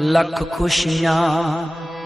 ਲੱਖ ਖੁਸ਼ੀਆਂ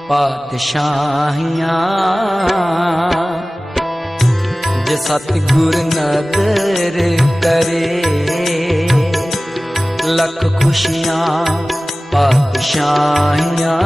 ਪਾਤਸ਼ਾਹੀਆਂ। ਜੇ ਸਤਿਗੁਰ ਨਦਰ ਕਰੇ ਲੱਖ ਖੁਸ਼ੀਆਂ ਪਾਤਸ਼ਾਹੀਆਂ।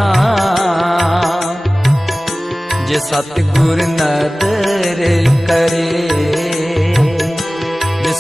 ਜੇ ਸਤਿਗੁਰ ਨਦਰ ਕਰੇ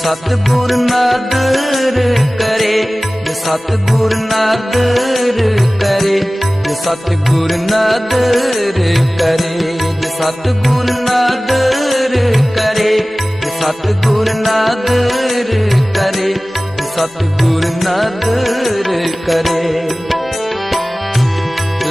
ਸਤਿਗੁਰ ਨਦਰ ਕਰੇ, ਜੇ ਸਤਿਗੁਰ ਨਾਦਰ ਕਰੇ, ਜੇ ਸਤਿਗੁਰ ਨਦਰ ਕਰੇ, ਜੇ ਸਤਿਗੁਰ ਨਾਦਰ ਕਰੇ, ਜੇ ਸਤਿਗੁਰ ਨਦਰ ਕਰੇ, ਜੇ ਸਤਿਗੁਰ ਨਦਰ ਕਰੇ।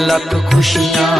ਲੱਖ ਖੁਸ਼ੀਆਂ,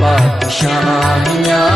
ਪਾਤਸ਼ਾਹੀਆਂ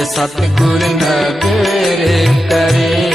ਜੇ ਸਤਿਗੁਰ ਨਦਰ ਕਰੇ।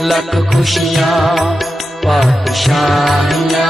ਲੱਖ ਖੁਸ਼ੀਆਂ, ਪਾਤਸ਼ਾਹੀਆਂ।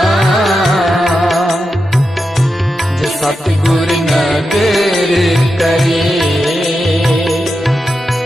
ਜੇ ਸਤਿਗੁਰ ਨਗਰ ਕਰੇ।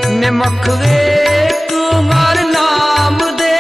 ਨਿਮਖ ਵੇ ਤੁਮਾਰ ਨਾਮ ਦੇ।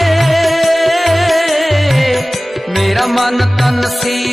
ਮੇਰਾ ਮਨ ਤਨ ਸੀ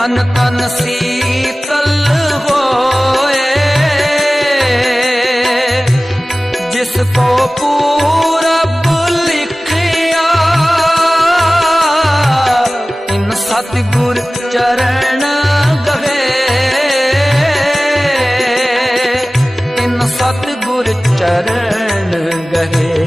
ਮਨ ਤਨ ਸੀਤਲ ਹੋਏ। ਜਿਸ ਕੋ ਪੂਰਬ ਲਿਖਿਆ, ਇਨ ਸਤਿਗੁਰ ਚਰਨ ਗਵੇ। ਇਨ ਸਤਿਗੁਰ ਚਰਨ ਗਏ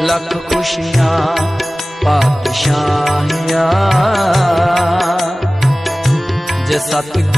ਲੱਖ ਖੁਸ਼ੀਆਂ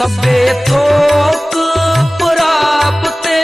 ਸਭੇ ਥੋਕ ਪ੍ਰਾਪਤੇ।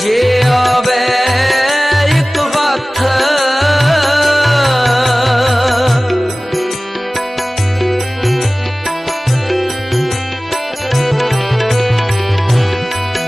ਜੇ ਆਵੇ ਇੱਕ ਹੱਥ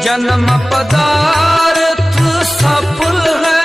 ਜਨਮ ਪਦਾਰਥ ਸਫਲ ਹੈ।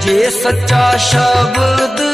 ਜੇ ਸੱਚਾ ਸ਼ਬਦ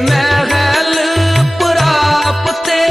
ਮਹਿਲ ਪ੍ਰਾਪਤੇ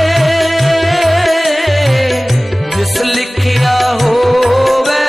ਜਿਸ ਲਿਖਿਆ ਹੋਵੇ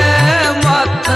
ਮਥ।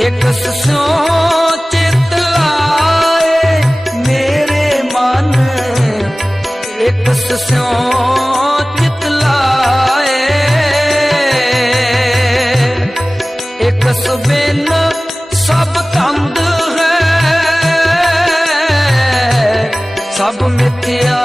ਇੱਕ ਸੋ ਚਿਤ ਸਭ ਮਿਥਿਆ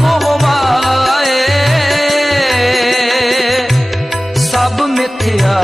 ਮੋਹ ਮਾਏ। ਸਭ ਮਿਥਿਆ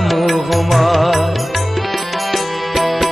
ਮੋਹ ਮਾਏ।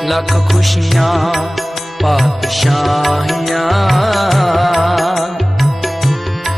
ਲੱਖ ਖੁਸ਼ੀਆਂ, ਪਾਤਸ਼ਾਹੀਆਂ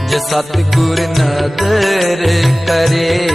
ਜੇ ਸਤਿਗੁਰ ਨਦਰ ਕਰੇ।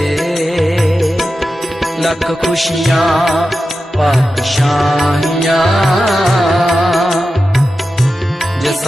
ਲੱਖ ਖੁਸ਼ੀਆਂ, ਪਾਤਸ਼ਾਹੀਆਂ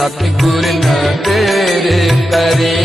ਸਤਿਗੁਰ ਨਾ ਨਦਰ ਕਰੇ।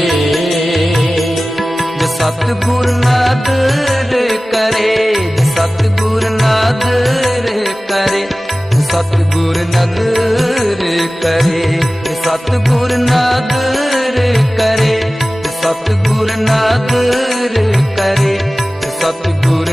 ਜੇ ਸਤਿਗੁਰ ਨਦਰ ਕਰੇ, ਜੇ ਸਤਿਗੁਰ ਨਦਰ ਕਰੇ, ਜੇ ਸਤਿਗੁਰ ਨਦਰ ਕਰੇ, ਜੇ ਸਤਿਗੁਰ ਨਦਰ ਕਰੇ, ਜੇ ਸਤਿਗੁਰ ਨਦਰ ਕਰੇ, ਜੇ ਸਤਿਗੁਰ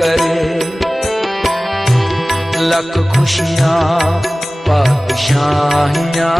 ਕਰੇ। ਲੱਖ ਖੁਸ਼ੀਆਂ ਪਾਤਸ਼ਾਹੀਆਂ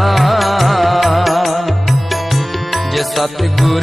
ਜੇ ਸਤਿਗੁਰ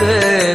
ਦੇ